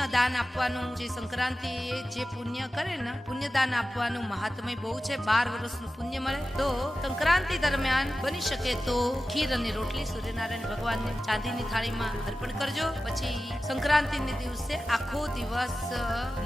પુણ્ય દાન આપવાનું જે સંક્રાંતિ જે પુણ્ય કરે ને પુણ્ય દાન આપવાનું મહાત્મય બહુ છે, બાર વર્ષનું પુણ્ય મળે. તો સંક્રાંતિ દરમિયાન બની શકે તો ખીર અને રોટલી સૂર્યનારાયણ ભગવાનને ચાંદીની થાળીમાં અર્પણ કરજો. પછી સંક્રાંતિને દિવસે આખો દિવસ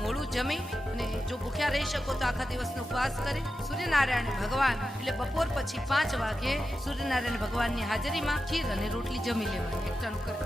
મોડું જમી અને જો ભૂખ્યા રહી શકો તો આખા દિવસનો ઉપવાસ કરી સૂર્યનારાયણ ભગવાન એટલે બપોર પછી પાંચ વાગે સૂર્યનારાયણ ભગવાનની હાજરીમાં ખીર અને રોટલી જમી લેવાની. એકટાણું કરી.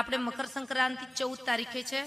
આપણે મકર સંક્રાંતિ ચૌદ તારીખે છે.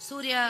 સૂર્ય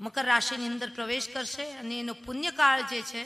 મકર રાશિની અંદર પ્રવેશ કરશે અને એનો પુણ્યકાળ જે છે,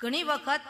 ઘણી વખત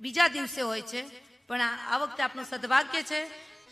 બીજા દિવસે હોય છે. પણ આ વખતે આપણું સદભાગ્ય છે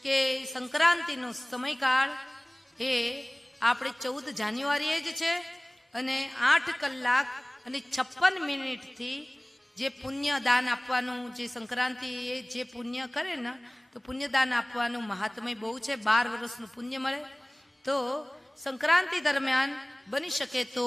કે સંક્રાંતિનો સમયકાળ એ આપણે ચૌદ જાન્યુઆરીએ જ છે અને આઠ કલાક અને છપ્પન મિનિટથી જે પુણ્ય દાન આપવાનું જે સંક્રાંતિ એ જે પુણ્ય કરે ને તો પુણ્યદાન આપવાનું મહાત્મય બહુ છે, બાર વર્ષનું પુણ્ય મળે. તો સંક્રાંતિ દરમિયાન બની શકે તો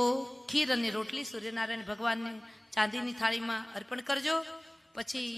ખીર અને રોટલી સૂર્યનારાયણ ભગવાનને ચાંદીની થાળીમાં અર્પણ કરજો. પછી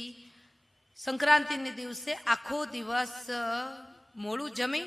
સંક્રાંતિને દિવસે આખો દિવસ મોડું જમી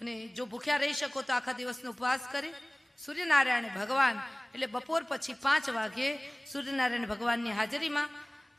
અને જો ભૂખ્યા રહી શકો તો આખા દિવસનો ઉપવાસ કરી સૂર્યનારાયણ ભગવાન એટલે બપોર પછી પાંચ વાગે સૂર્યનારાયણ ભગવાનની હાજરીમાં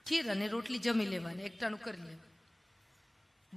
ખીર અને રોટલી જમી લેવાની, એકટાણું કરી લેવાનું.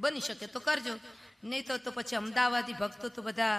બની શકે તો કરજો. નહીં તો તો પછી અમદાવાદી ભક્તો તો બધા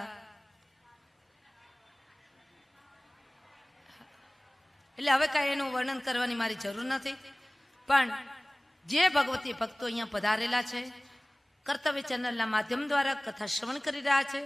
એટલે હવે કાંઈ એનું વર્ણન કરવાની મારી જરૂર નથી. પણ જે ભગવતી ભક્તો અહીંયા પધારેલા છે, કર્તવ્ય ચેનલના માધ્યમ દ્વારા કથા શ્રવણ કરી રહ્યા છે,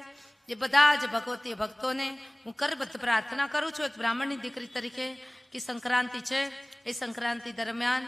એ બધા જ ભગવતી ભક્તોને હું કરબદ્ધ પ્રાર્થના કરું છું. એક બ્રાહ્મણની દીકરી તરીકે કે સંક્રાંતિ છે, એ સંક્રાંતિ દરમિયાન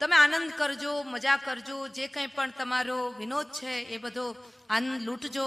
તમે આનંદ કરજો, મજા કરજો, જે કંઈ પણ તમારો વિનોદ છે એ બધો આનંદ લૂંટજો.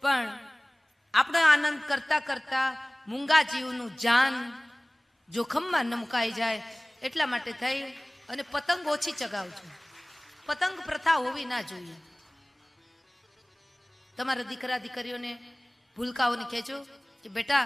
પણ આપણે આનંદ કરતા કરતા મૂંગા જીવનું જાન જોખમમાં ન મુકાઈ જાય એટલા માટે થઈ અને પતંગ ઓછી ચગાવજો. પતંગ પ્રથા હોવી ના જોઈએ. તમારા દીકરા દીકરીઓને ભૂલકાઓને કહેજો કે બેટા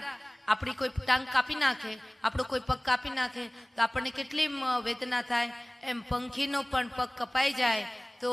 આપણી કોઈ ટાંગ કાપી નાખે, આપણો કોઈ પગ કાપી નાખે, તો આપણને કેટલી વેદના થાય. એમ પંખીનો પણ પગ કપાઈ જાય, તો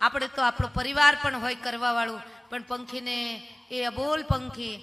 આપણે તો આપણો પરિવાર પણ હોય કરવાવાળું, પણ પંખીને એ અબોલ પંખી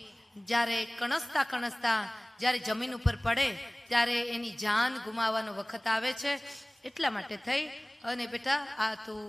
જ્યારે કણસતા કણસતા, જ્યારે જમીન ઉપર પડે, ત્યારે એની જાન ગુમાવવાનો વખત આવે છે. એટલા માટે થઈ, અને બેટા, આ તું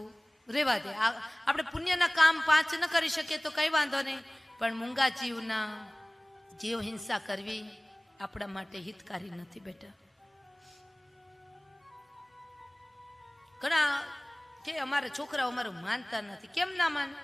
રેવા દે. આપણે પુણ્યના કામ પાંચ ન કરી શકીએ તો કંઈ વાંધો નહીં, પણ મૂંગા જીવના જીવ હિંસા કરવી આપણા માટે હિતકારી નથી બેટા. ઘણા કે અમારા છોકરાઓ અમારું માનતા નથી. કેમ ના માને?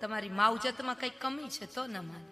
તમારી માવજતમાં કઈ કમી છે તો ના માને.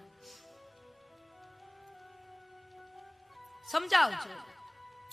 સમજાવજો.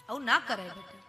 આવું ના કરાય બેટા.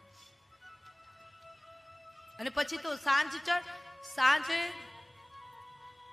અને પછી તો સાંજ ચડ સાંજે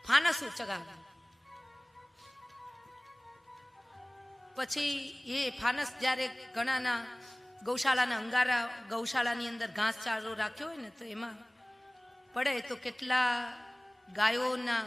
ફાનસ ચગાવે. પછી એ ફાનસ જ્યારે ઘણાના ગૌશાળાના અંગારા ગૌશાળાની અંદર ઘાસ ચારો રાખ્યો હોય ને, તો એમાં પડે તો કેટલા ગાયોના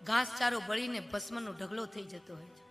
ઘાસચારો બળીને ભસ્મનો ઢગલો થઈ જતો હોય છે.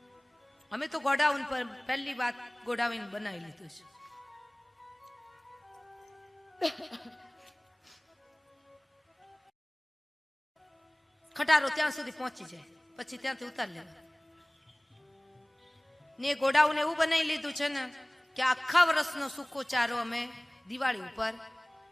અમે તો ગોડાઉન પર પહેલી વાત ગોડાઉન બનાવી લીધું છે. ખટારો ત્યાં સુધી પહોંચી જાય, પછી ત્યાંથી ઉતાર લેવા ને ગોડાઉન એવું બનાવી લીધું છે ને કે આખા વર્ષનો સૂકો ચારો અમે દિવાળી ઉપર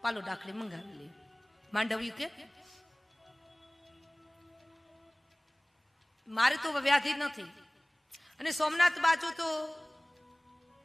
પાલો ડાકડી મંગાવી લઈએ. માંડવ્યું કે? મારે તો વ્યાધિ નથી. અને સોમનાથ બાજુ તો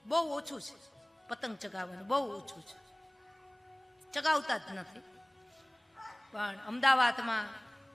બહુ ઓછું છે. પતંગ ચગાવવાનું બહુ ઓછું છે. ચગાવતા જ નથી. પણ અમદાવાદમાં,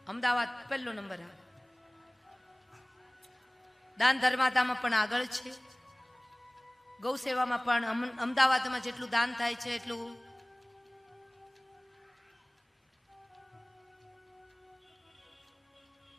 અમદાવાદ પહેલો નંબર આવે. દાન ધર્માદામાં પણ આગળ છે. ગૌ સેવામાં પણ અમ- અમદાવાદમાં જેટલું દાન થાય છે એટલું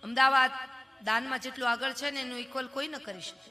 અમદાવાદ દાનમાં જેટલું આગળ છે ને એનું ઇક્વલ કોઈ ન કરી શકે.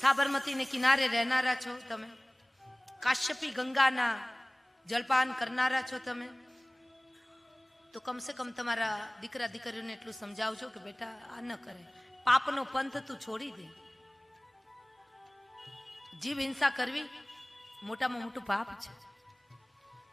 સાબરમતીને કિનારે રહેનારા છો તમે. કાશ્યપી ગંગાના જલપાન કરનારા છો તમે. તો કમસે કમ તમારા દીકરા, દીકરીઓને એટલું સમજાવજો કે બેટા, આ ન કરે. પાપનો પંથ તું છોડી દે. જીવ હિંસા કરવી મોટામાં મોટું પાપ છે.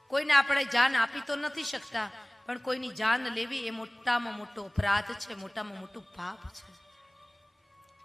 કોઈને આપણે જાન આપી તો નથી શકતા, પણ કોઈની જાન લેવી એ મોટામાં મોટો અપરાધ છે, મોટામાં મોટું પાપ છે.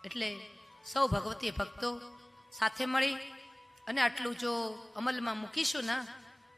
એટલે સૌ ભગવતી ભક્તો સાથે મળી અને આટલું જો અમલમાં મૂકીશું ને,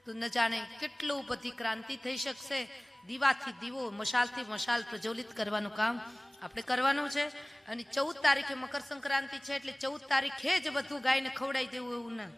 તો ન જાણે કેટલું બધી ક્રાંતિ થઈ શકશે દીવાથી દીવો મશાલથી મશાલ પ્રજ્વલિત કરવાનું કામ આપણે કરવાનું છે. અને ચૌદ તારીખે મકર સંક્રાંતિ છે એટલે ચૌદ તારીખે જ બધું ગાયને ખવડાવી દેવું એવું ના.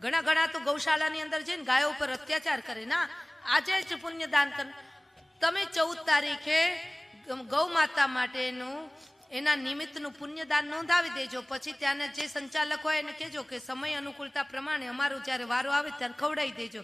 ઘણા ઘણા તો ગૌશાળાની અંદર જઈને ગાયો ઉપર અત્યાચાર કરે. ના, આજે જ પુણ્યદાન કર. તમે ચૌદ તારીખે ગૌ માતા માટેનું એના નિમિત્તનું પુણ્યદાન નોંધાવી દેજો. પછી ત્યાંના જે સંચાલક હોય એને કહેજો કે સમય અનુકૂળતા પ્રમાણે અમારું જ્યારે વારો આવે ત્યારે ખવડાવી દેજો.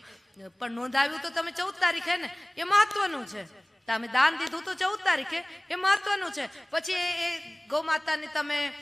પણ નોંધાવ્યું તો તમે ચૌદ તારીખે ને, એ મહત્વનું છે. તમે દાન દીધું તો ચૌદ તારીખે, એ મહત્વનું છે. પછી એ ગૌમાતાને તમે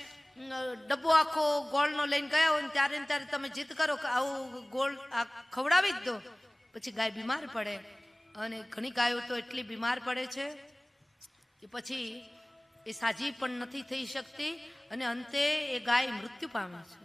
ડબ્બો આખો ગોળનો લઈને ગયા હોય ત્યારે ત્યારે તમે જીત કરો કે આવું ગોળ આ ખવડાવી જ દો. પછી ગાય બીમાર પડે. અને ઘણી ગાયો તો એટલી બીમાર પડે છે કે પછી એ સાજી પણ નથી થઈ શકતી અને અંતે એ ગાય મૃત્યુ પામે છે.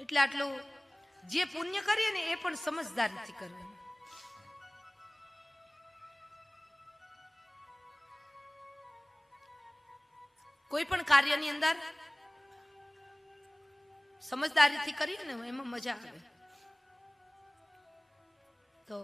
એટલે આટલું જે પુણ્ય કરીએ ને એ પણ સમજદારીથી કરવું કોઈ પણ કાર્યની અંદર સમજદારીથી કરીએ ને એમાં મજા આવે. તો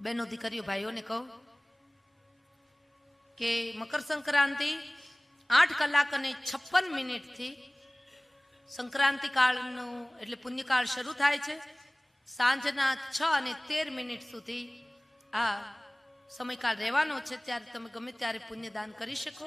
બેનો દીકરીઓ, ભાઈઓને કહું કે મકર સંક્રાંતિ આઠ કલાક અને છપ્પન મિનિટથી સંક્રાંતિ કાળનું એટલે પુણ્યકાળ શરૂ થાય છે. સાંજના છ અને તેર મિનિટ સુધી આ સમયકાળ રહેવાનો છે. ત્યારે તમે ગમે ત્યારે પુણ્યદાન કરી શકો.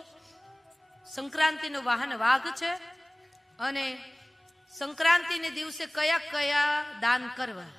સંક્રાંતિનું વાહન વાઘ છે અને સંક્રાંતિને દિવસે કયા કયા દાન કરવા?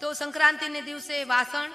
તો સંક્રાંતિને દિવસે વાસણ,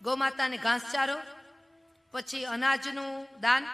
ગૌમાતાને ઘાસચારો, પછી અનાજનું દાન,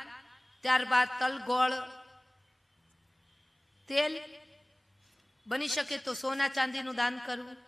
ત્યારબાદ તલ ગોળ તેલ, બની શકે તો સોના ચાંદીનું દાન કરવું.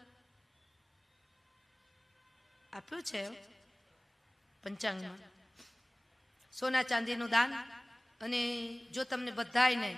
આપ્યું છે પંચાંગમાં. સોના ચાંદીનું દાન અને જો તમને બધાને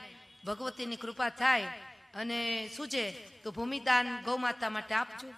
ભગવતીની કૃપા થાય અને સૂજે તો ભૂમિદાન ગૌમાતા માટે આપજો.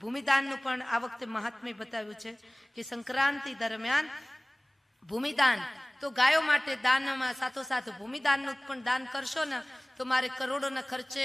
ભૂમિદાનનું પણ આ વખતે મહાત્મ્ય બતાવ્યું છે કે સંક્રાંતિ દરમિયાન ભૂમિદાન, તો ગાયો માટે દાનમાં સાથોસાથ ભૂમિદાનનું પણ દાન કરશો ને, તો મારે કરોડોના ખર્ચે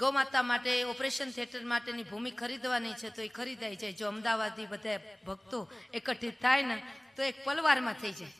ગૌમાતા માટે ઓપરેશન થિયેટર માટેની ભૂમિ ખરીદવાની છે, તો એ ખરીદાઈ જાય. જો અમદાવાદી બધા ભક્તો એકઠિત થાય ને, તો એક પલવારમાં થઈ જાય.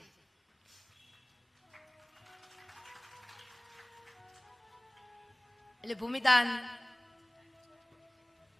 એટલે ભૂમિદાન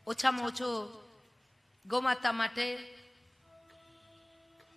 ઓછામાં ઓછો ગૌમાતા માટે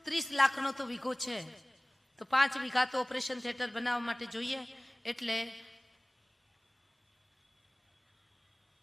ત્રીસ લાખનો તો વીઘો છે. તો પાંચ વીઘા તો ઓપરેશન થિયેટર બનાવવા માટે જોઈએ. એટલે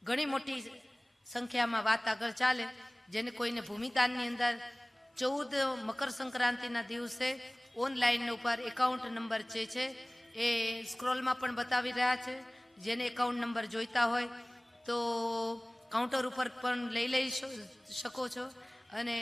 ઘણી મોટી સંખ્યામાં વાત આગળ ચાલે, જેને કોઈને ભૂમિદાનની અંદર ચૌદ મકર સંક્રાંતિના દિવસે ઓનલાઈન ઉપર એકાઉન્ટ નંબર જે છે, એ સ્ક્રોલમાં પણ બતાવી રહ્યા છે. જેને એકાઉન્ટ નંબર જોઈતા હોય, તો કાઉન્ટર ઉપર પણ લઈ લઈ શકો છો. અને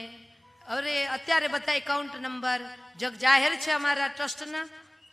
હવે અત્યારે બધા એકાઉન્ટ નંબર જગ જાહેર છે અમારા ટ્રસ્ટના.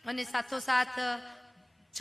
અને સાથોસાથ,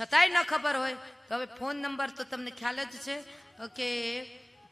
છતાંય ન ખબર હોય, તો હવે ફોન નંબર તો તમને ખ્યાલ જ છે. કે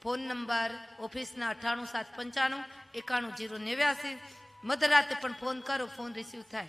ફોન નંબર ઓફિસના અઠ્ઠાણું, સાત પંચાણું, એકાણું, જીરો નેવ્યાસી. મધરાતે પણ ફોન કરો, ફોન રિસીવ થાય.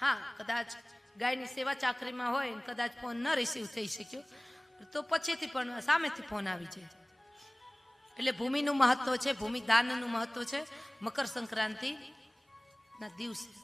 હા, કદાચ ગાયની સેવા ચાકરીમાં હોય કદાચ ફોન ન રિસીવ થઈ શક્યો. તો પછીથી પણ સામેથી ફોન આવી જાય. એટલે ભૂમિનું મહત્વ છે, ભૂમિ દાનનું મહત્વ છે, મકર સંક્રાંતિ ના દિવસે.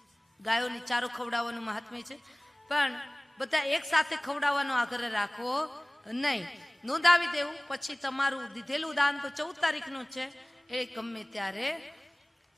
ગાયોને ચારો ખવડાવવાનું મહાત્મ્ય છે. પણ બધા એક સાથે ખવડાવવાનો આગ્રહ રાખવો નહીં. નોંધાવી દેવું, પછી તમારું દીધેલું દાન તો ચૌદ તારીખનું છે. એ ગમે ત્યારે,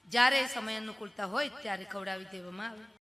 જ્યારે સમય અનુકૂળતા હોય ત્યારે ખવડાવી દેવામાં આવે.